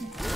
spree.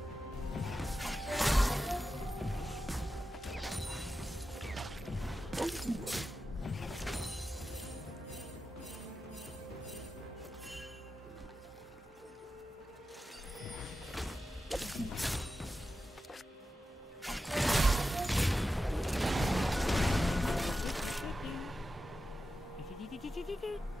do do do.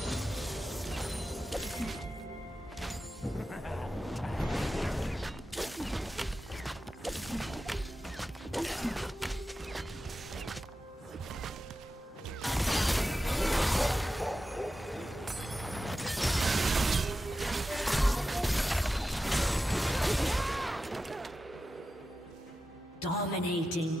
Dominating.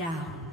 Down.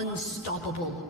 Unstoppable.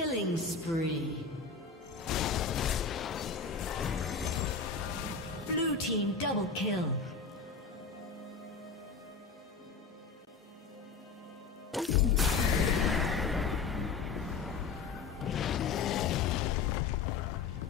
Killing spree. Blue team double kill.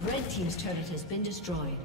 Red team's turret has been destroyed.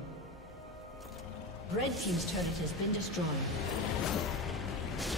Red team's turret has been destroyed.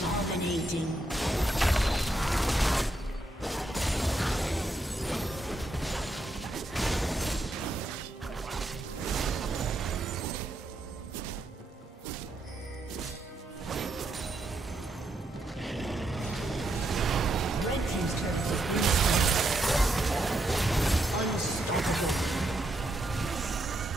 Dominating.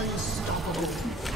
Unstoppable.